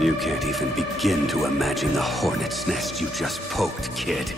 You can't even begin to imagine the hornet's nest you just poked, kid.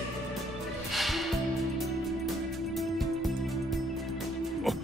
Oh,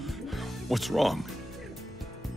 what's wrong?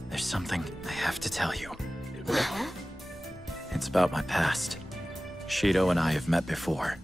There's something I have to tell you. It's about my past. Shido and I have met before.